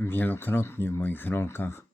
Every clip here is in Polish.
Wielokrotnie w moich rolkach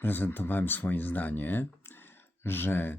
prezentowałem swoje zdanie, że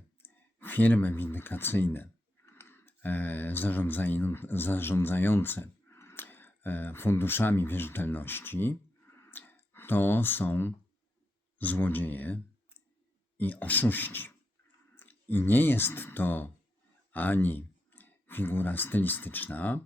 firmy windykacyjne e, zarządzają, zarządzające e, funduszami wierzytelności to są złodzieje i oszuści. I nie jest to ani figura stylistyczna,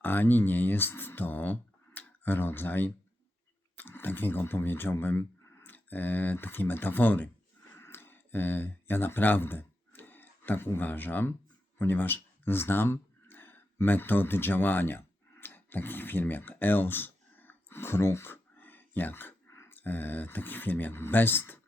ani nie jest to rodzaj takiego, powiedziałbym, e, takiej metafory. E, ja naprawdę tak uważam, ponieważ znam metody działania takich firm jak EOS, Kruk, jak e, takich firm jak Best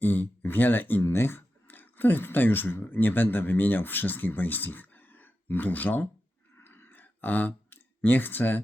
i wiele innych, których tutaj już nie będę wymieniał wszystkich, bo jest ich dużo, a nie chcę,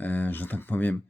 e, że tak powiem,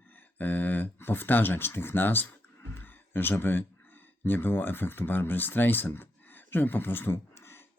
powtarzać tych nazw, żeby nie było efektu Barbary Streisand, żeby po prostu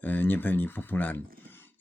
e, nie byli popularni.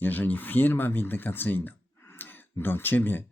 Jeżeli firma windykacyjna do ciebie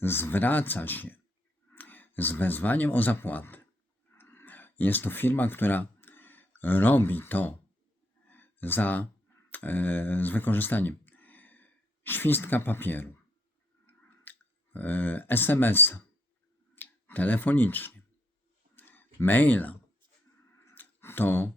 zwraca się z wezwaniem o zapłatę, jest to firma, która robi to za, e, z wykorzystaniem świstka papieru, e, SMS-a, telefonicznie, maila, to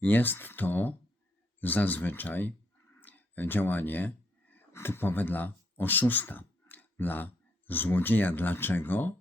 jest to zazwyczaj działanie typowe dla oszusta, dla złodzieja. Dlaczego?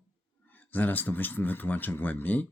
Zaraz to wytłumaczę głębiej,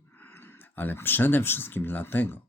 ale przede wszystkim dlatego,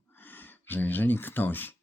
że jeżeli ktoś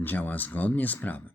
działa zgodnie z prawem,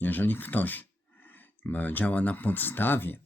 jeżeli ktoś ma- działa na podstawie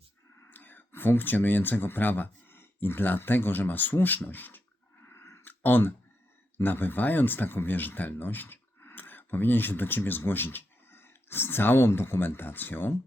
funkcjonującego prawa i dlatego, że ma słuszność, on, nabywając taką wierzytelność, powinien się do ciebie zgłosić z całą dokumentacją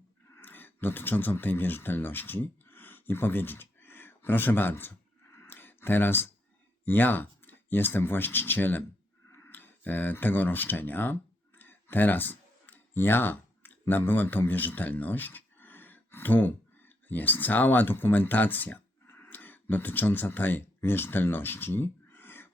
dotyczącą tej wierzytelności i powiedzieć: Proszę bardzo, teraz ja jestem właścicielem e, tego roszczenia, teraz ja nabyłem tą wierzytelność, tu jest cała dokumentacja dotycząca tej wierzytelności.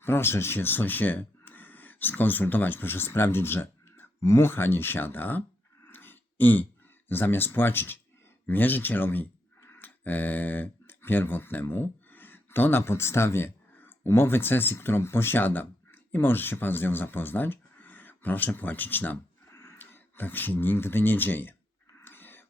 Proszę się, so się skonsultować, proszę sprawdzić, że mucha nie siada i zamiast płacić wierzycielowi e, pierwotnemu, to na podstawie umowy cesji, którą posiadam i może się Pan z nią zapoznać, proszę płacić nam. Tak się nigdy nie dzieje,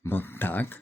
bo tak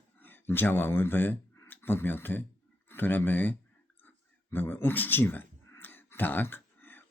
działałyby podmioty, które by były uczciwe. Tak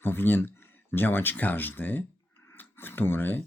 powinien działać każdy, który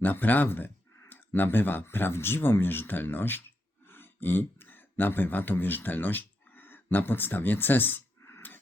naprawdę nabywa prawdziwą wierzytelność i nabywa tą wierzytelność na podstawie cesji.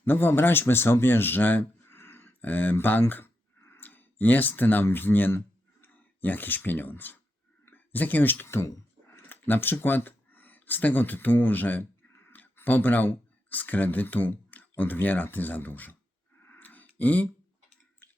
No wyobraźmy sobie, że e, bank jest nam winien jakieś pieniądze. Z jakiegoś tytułu. Na przykład z tego tytułu, że pobrał z kredytu o dwie raty za dużo. I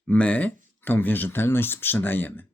my tą wierzytelność sprzedajemy.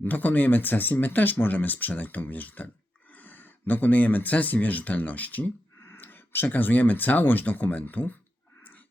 Dokonujemy cesji, my też możemy sprzedać tą wierzytelność. Dokonujemy cesji wierzytelności, przekazujemy całość dokumentów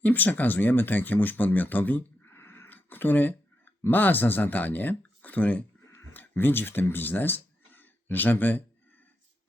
i przekazujemy to jakiemuś podmiotowi, który ma za zadanie, który widzi w tym biznes, żeby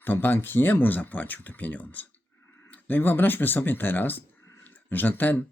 to bank jemu zapłacił te pieniądze. No i wyobraźmy sobie teraz, że ten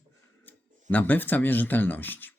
nabywca wierzytelności,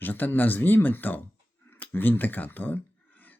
że ten nazwijmy to windykator,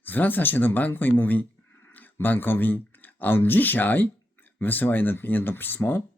zwraca się do banku i mówi bankowi, a on dzisiaj wysyła jedno, jedno pismo,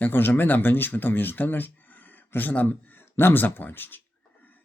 jako że my nabyliśmy tą wierzytelność, proszę nam, nam zapłacić.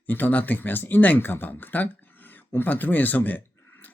I to natychmiast. I nęka bank, tak? Upatruje sobie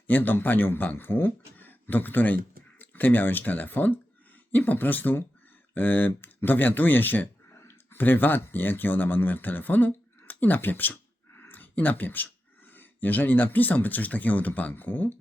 jedną panią w banku, do której ty miałeś telefon i po prostu e, dowiaduje się prywatnie, jaki ona ma numer telefonu i napieprza. I napieprza. Jeżeli napisałby coś takiego do banku,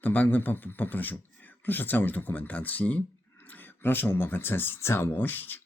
to bank by po- poprosił, proszę całość dokumentacji, proszę umowę cesji całość,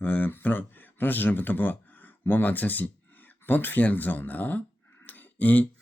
e, pro, proszę, żeby to była umowa cesji potwierdzona i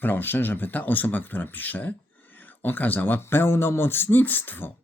proszę, żeby ta osoba, która pisze, okazała pełnomocnictwo,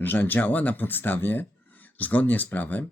że działa na podstawie zgodnie z prawem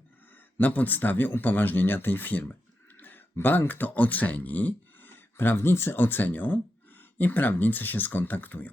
na podstawie upoważnienia tej firmy. Bank to oceni, prawnicy ocenią i prawnicy się skontaktują.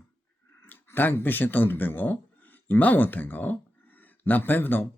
Tak by się to odbyło i mało tego, na pewno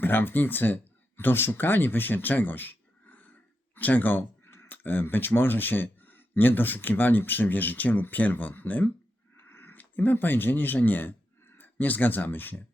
prawnicy doszukaliby się czegoś, czego e, być może się nie doszukiwali przy wierzycielu pierwotnym i by powiedzieli, że nie, nie zgadzamy się,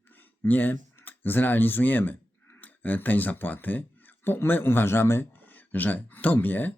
nie zrealizujemy tej zapłaty, bo my uważamy, że tobie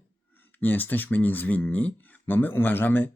nie jesteśmy nic winni, bo my uważamy,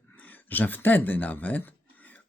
że wtedy nawet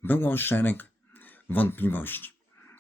było szereg wątpliwości.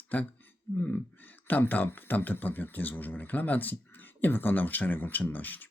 Tak? Mm, Tamta, tamten podmiot nie złożył reklamacji, nie wykonał szeregu czynności.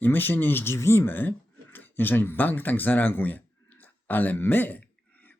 I my się nie zdziwimy, jeżeli bank tak zareaguje. Ale my,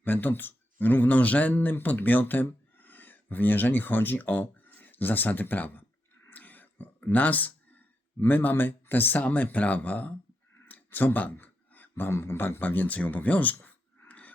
będąc równorzędnym podmiotem, jeżeli chodzi o zasady prawa, nas, my mamy te same prawa, co bank. Bank, ma więcej obowiązków,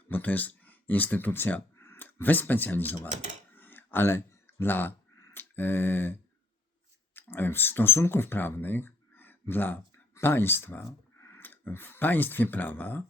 bo to jest instytucja wyspecjalizowana, ale dla e, e, stosunków prawnych, dla państwa, w państwie prawa,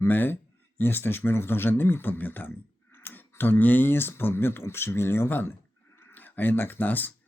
my jesteśmy równorzędnymi podmiotami. To nie jest podmiot uprzywilejowany, a jednak nas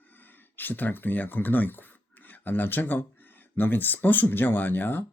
się traktuje jako gnojków. A dlaczego? No więc sposób działania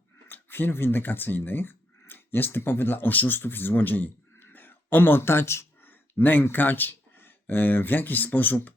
firm windykacyjnych jest typowy dla oszustów i złodziei. Omotać, nękać, e, w jakiś sposób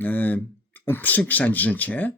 e, uprzykrzać życie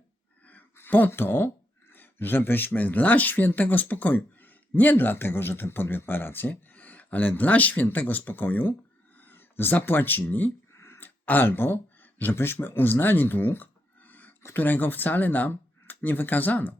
po to, żebyśmy dla świętego spokoju, nie dlatego, że ten podmiot ma rację, ale dla świętego spokoju zapłacili, albo żebyśmy uznali dług, którego wcale nam nie wykazano,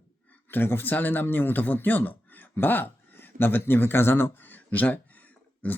którego wcale nam nie udowodniono. Ba, nawet nie wykazano, że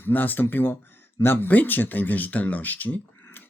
nastąpiło nabycie tej wierzytelności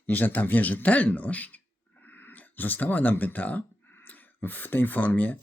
i że ta wierzytelność została nabyta w tej formie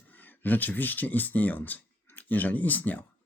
rzeczywiście istniejącej, jeżeli istniała.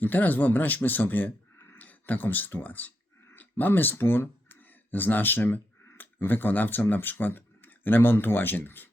I teraz wyobraźmy sobie taką sytuację. Mamy spór z naszym wykonawcą, na przykład remontu łazienki.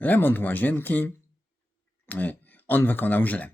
Remont łazienki e, on wykonał źle.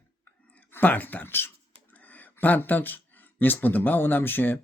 Partacz. Partacz nie spodobało nam się.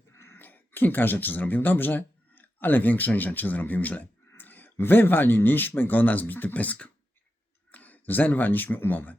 Kilka rzeczy zrobił dobrze, ale większość rzeczy zrobił źle. Wywaliliśmy go na zbity pysk. Zerwaliśmy umowę.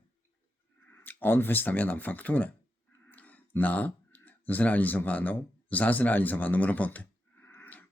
On wystawia nam fakturę na zrealizowaną, za zrealizowaną robotę.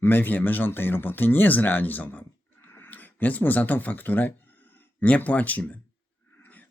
My wiemy, że on tej roboty nie zrealizował. Więc mu za tą fakturę nie płacimy.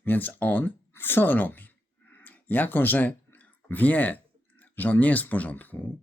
Więc on co robi? Jako, że wie, że on nie jest w porządku,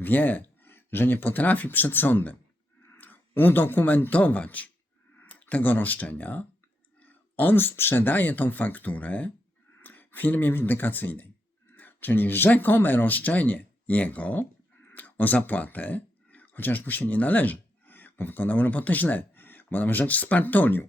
wie, że nie potrafi przed sądem udokumentować tego roszczenia, on sprzedaje tą fakturę firmie windykacyjnej. Czyli rzekome roszczenie jego o zapłatę, chociaż mu się nie należy, bo wykonał robotę źle, bo nam rzecz spartolił,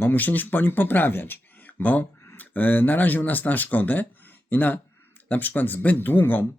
bo musieliśmy po nim poprawiać, bo e, naraził nas na szkodę i na na przykład zbyt długą,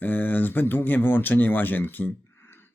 e, zbyt długie wyłączenie łazienki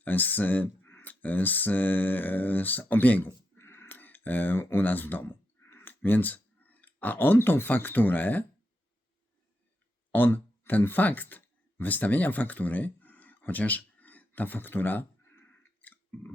z, z, z obiegu e, u nas w domu. Więc, a on tą fakturę, on ten fakt wystawienia faktury, chociaż ta faktura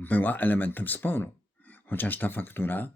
była elementem sporu, chociaż ta faktura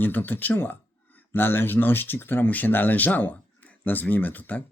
nie dotyczyła należności, która mu się należała, nazwijmy to tak,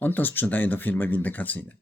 on to sprzedaje do firmy windykacyjnej.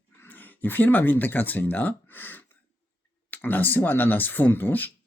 I firma windykacyjna nasyła na nas fundusz,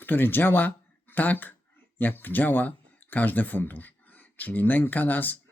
który działa tak, jak działa każdy fundusz. Czyli nęka nas,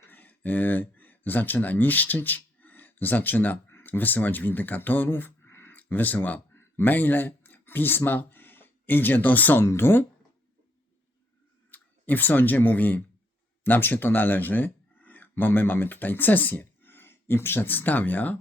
yy, zaczyna niszczyć, zaczyna wysyłać windykatorów, wysyła maile, pisma, idzie do sądu i w sądzie mówi: Nam się to należy, bo my mamy tutaj cesję. I przedstawia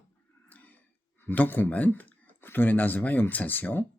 dokument, który nazywają cesją,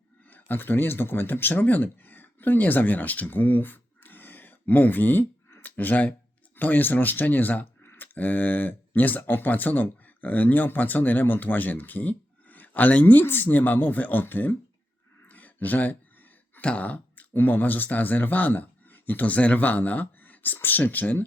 a który jest dokumentem przerobionym, który nie zawiera szczegółów. Mówi, że to jest roszczenie za e, nieopłaconą, e, nieopłacony remont łazienki, ale nic nie ma mowy o tym, że ta umowa została zerwana. I to zerwana z przyczyn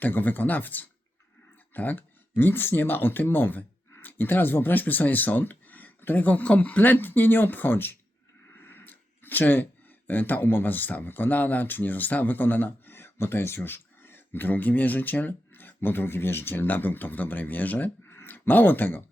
tego wykonawcy. Tak? Nic nie ma o tym mowy. I teraz wyobraźmy sobie sąd, którego kompletnie nie obchodzi, czy e, ta umowa została wykonana, czy nie została wykonana, bo to jest już drugi wierzyciel, bo drugi wierzyciel nabył to w dobrej wierze. Mało tego,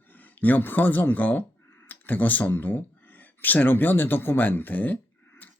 nie obchodzą go, tego sądu, przerobione dokumenty,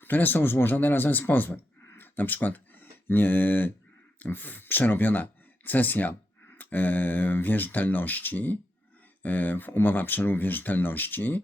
które są złożone razem z pozwem. Na przykład nie, przerobiona cesja e, wierzytelności, e, umowa przerobu wierzytelności,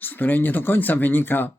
z której nie do końca wynika,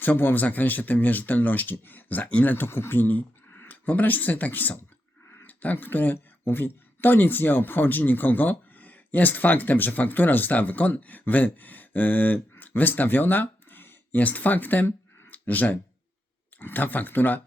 co było w zakresie tej wierzytelności, za ile to kupili. Wyobraźcie sobie taki sąd, tak, który mówi, to nic nie obchodzi nikogo, jest faktem, że faktura została wykon- wy, e, wystawiona, jest faktem, że ta faktura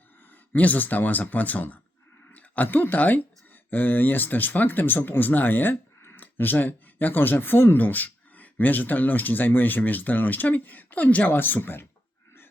nie została zapłacona. A tutaj y, jest też faktem, sąd uznaje, że jako, że fundusz wierzytelności zajmuje się wierzytelnościami, to on działa super.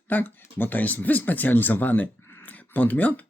Tak? Bo to jest wyspecjalizowany podmiot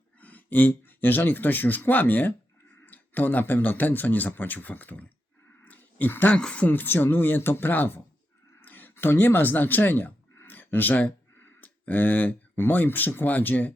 i jeżeli ktoś już kłamie, to na pewno ten, co nie zapłacił faktury. I tak funkcjonuje to prawo. To nie ma znaczenia, że e, w moim przykładzie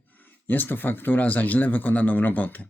jest to faktura za źle wykonaną robotę.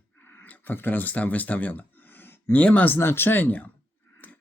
Faktura została wystawiona. Nie ma znaczenia,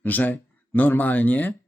że normalnie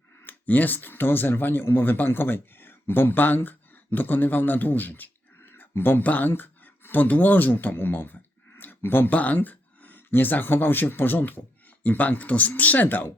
jest to zerwanie umowy bankowej, bo bank dokonywał nadużyć, bo bank podłożył tą umowę, bo bank nie zachował się w porządku i bank to sprzedał.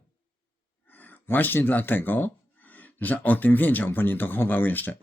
Właśnie dlatego, że o tym wiedział, bo nie dochował jeszcze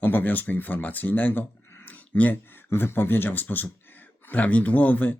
obowiązku informacyjnego, nie wypowiedział w sposób prawidłowy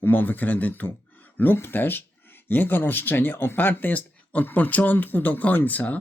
umowy kredytu, lub też jego roszczenie oparte jest od początku do końca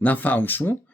na fałszu,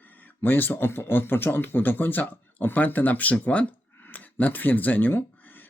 bo jest to od, początku do końca oparte na przykład na twierdzeniu,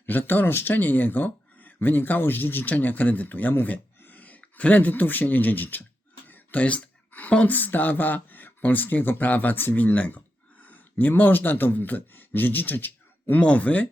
że to roszczenie jego wynikało z dziedziczenia kredytu. Ja mówię, kredytów się nie dziedziczy. To jest podstawa polskiego prawa cywilnego. Nie można do, dziedziczyć umowy,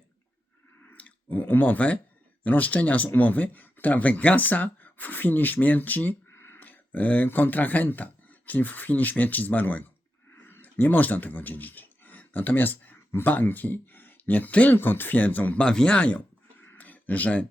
umowę, roszczenia z umowy, która wygasa w chwili śmierci e, kontrahenta, czyli w chwili śmierci zmarłego. Nie można tego dziedziczyć. Natomiast banki nie tylko twierdzą, bawiają, że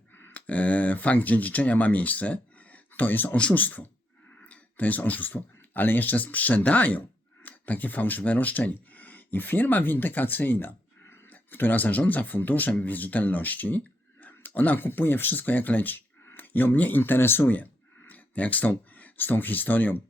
e, fakt dziedziczenia ma miejsce, to jest oszustwo. To jest oszustwo, ale jeszcze sprzedają takie fałszywe roszczenie. I firma windykacyjna, która zarządza funduszem wierzytelności, ona kupuje wszystko jak leci. Ją nie interesuje. Jak z tą, z tą historią,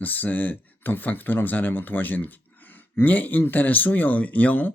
z y, tą fakturą za remont łazienki. Nie interesuje ją,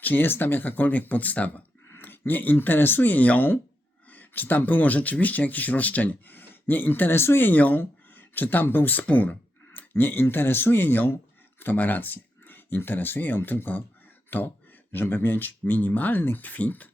czy jest tam jakakolwiek podstawa. Nie interesuje ją, czy tam było rzeczywiście jakieś roszczenie. Nie interesuje ją, czy tam był spór. Nie interesuje ją, kto ma rację. Interesuje ją tylko to, żeby mieć minimalny kwit,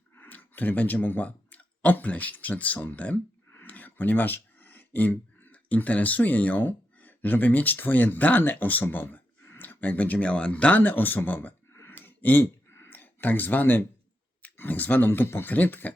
który będzie mogła opleść przed sądem, ponieważ im interesuje ją, żeby mieć Twoje dane osobowe. Bo jak będzie miała dane osobowe i tak, zwany, tak zwaną dupokrytkę,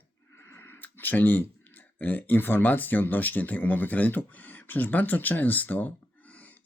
czyli e, informacje odnośnie tej umowy kredytu, przecież bardzo często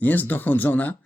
jest dochodzona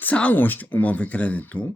całość umowy kredytu,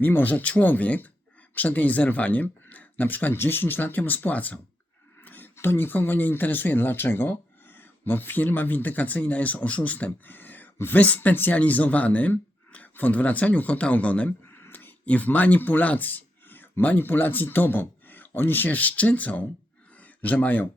mimo że człowiek przed jej zerwaniem na przykład 10 lat ją spłacał. To nikogo nie interesuje. Dlaczego? Bo firma windykacyjna jest oszustem wyspecjalizowanym w odwracaniu kota ogonem i w manipulacji. Manipulacji tobą. Oni się szczycą, że mają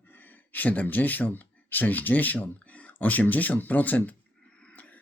70, 60, 80%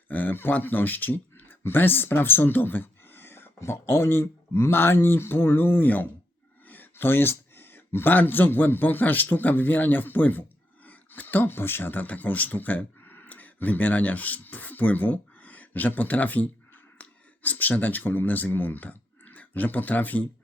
e, płatności bez spraw sądowych, bo oni manipulują. To jest bardzo głęboka sztuka wywierania wpływu. Kto posiada taką sztukę wybierania sz- wpływu, że potrafi sprzedać kolumnę Zygmunta, że potrafi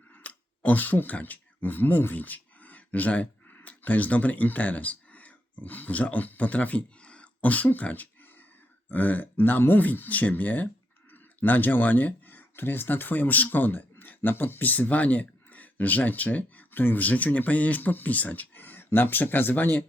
oszukać, wmówić, że to jest dobry interes, że potrafi oszukać, e, namówić ciebie na działanie, które jest na Twoją szkodę, na podpisywanie rzeczy, których w życiu nie powinieneś podpisać, na przekazywanie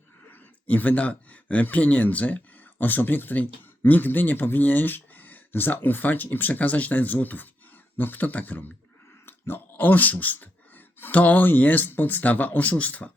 i wyda e, pieniędzy osobie, której nigdy nie powinieneś zaufać i przekazać nawet złotówki. No kto tak robi? No oszust. To jest podstawa oszustwa.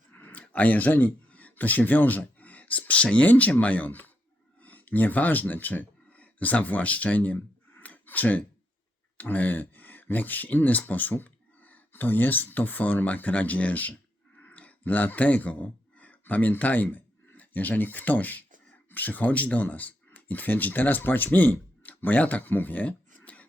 A jeżeli to się wiąże z przejęciem majątku, nieważne czy zawłaszczeniem, czy w jakiś inny sposób, to jest to forma kradzieży. Dlatego pamiętajmy, jeżeli ktoś przychodzi do nas i twierdzi, teraz płać mi, bo ja tak mówię,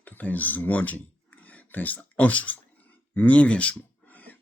to to jest złodziej, to jest oszust. Nie wierz mu.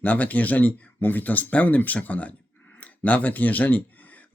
Nawet jeżeli mówi to z pełnym przekonaniem, nawet jeżeli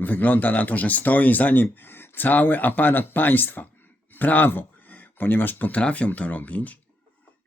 wygląda na to, że stoi za nim cały aparat państwa, prawo, ponieważ potrafią to robić,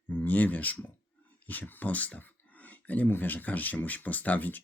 nie wierz mu i się postaw. Ja nie mówię, że każdy się musi postawić,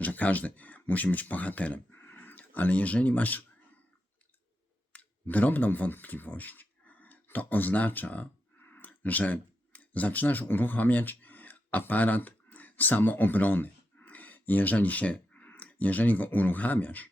że każdy musi być bohaterem, ale jeżeli masz drobną wątpliwość, to oznacza, że zaczynasz uruchamiać aparat samoobrony. Jeżeli się, jeżeli go uruchamiasz,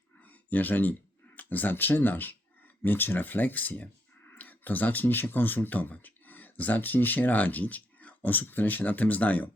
jeżeli zaczynasz mieć refleksję, to zacznij się konsultować, zacznij się radzić osób, które się na tym znają.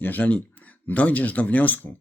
Jeżeli dojdziesz do wniosku,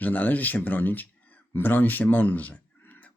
że należy się bronić, broń się mądrze,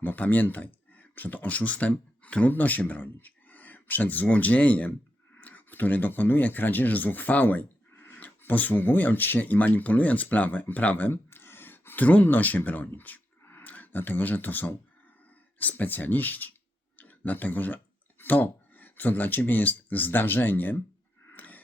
bo pamiętaj, przed oszustem trudno się bronić. Przed złodziejem, który dokonuje kradzieży zuchwałej, posługując się i manipulując prawem, trudno się bronić. Dlatego, że to są specjaliści. Dlatego, że to, co dla ciebie jest zdarzeniem,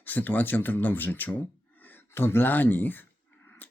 sytuacją trudną w życiu, to dla nich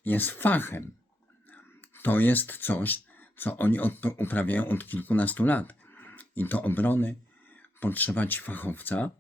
jest fachem. To jest coś, co oni uprawiają od kilkunastu lat. I do obrony potrzeba ci fachowca,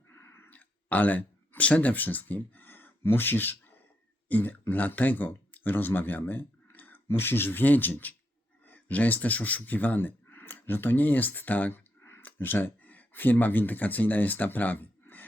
ale przede wszystkim musisz, i dlatego rozmawiamy, musisz wiedzieć, że jesteś oszukiwany, że to nie jest tak, że firma windykacyjna jest na prawie,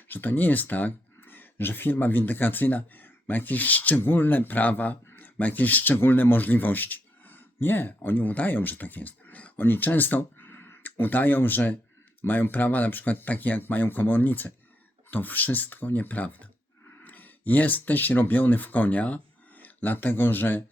że to nie jest tak, że firma windykacyjna ma jakieś szczególne prawa, ma jakieś szczególne możliwości. Nie, oni udają, że tak jest. Oni często udają, że mają prawa na przykład takie, jak mają komornicy. To wszystko nieprawda. Jesteś robiony w konia, dlatego że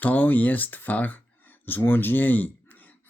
to jest fach złodziei.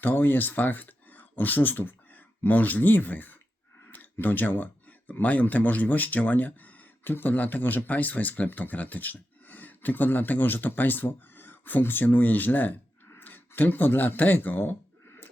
To jest fakt oszustów możliwych do działania. Mają te możliwości działania tylko dlatego, że państwo jest kleptokratyczne. Tylko dlatego, że to państwo funkcjonuje źle. Tylko dlatego,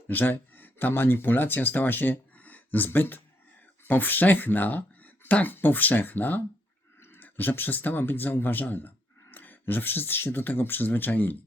że ta manipulacja stała się zbyt powszechna, tak powszechna, że przestała być zauważalna, że wszyscy się do tego przyzwyczaili.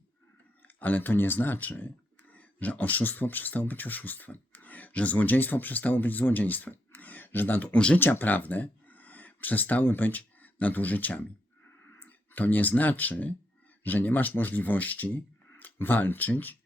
Ale to nie znaczy, że oszustwo przestało być oszustwem, że złodziejstwo przestało być złodziejstwem, że nadużycia prawne przestały być nadużyciami. To nie znaczy, że nie masz możliwości walczyć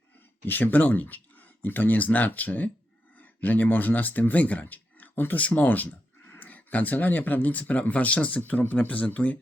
i się bronić. I to nie znaczy, że nie można z tym wygrać. Otóż można. Kancelaria Prawnicy Warszawscy, którą reprezentuję,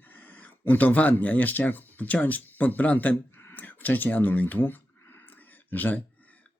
udowadnia, jeszcze jak działając pod brantem wcześniej anuluj dług, że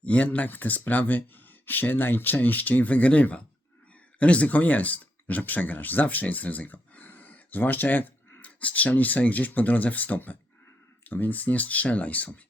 jednak te sprawy się najczęściej wygrywa. Ryzyko jest, że przegrasz. Zawsze jest ryzyko. Zwłaszcza jak strzelisz sobie gdzieś po drodze w stopę. No więc nie strzelaj sobie.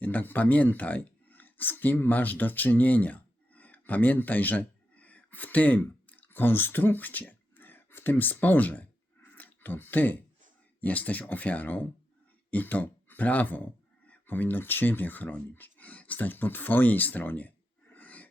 Jednak pamiętaj, z kim masz do czynienia. Pamiętaj, że w tym konstrukcie, w tym sporze, to ty jesteś ofiarą i to prawo powinno ciebie chronić, stać po twojej stronie.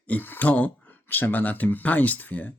I to trzeba na tym państwie,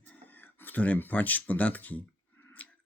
w którym płacisz podatki,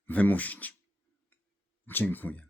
wymusić. Dziękuję.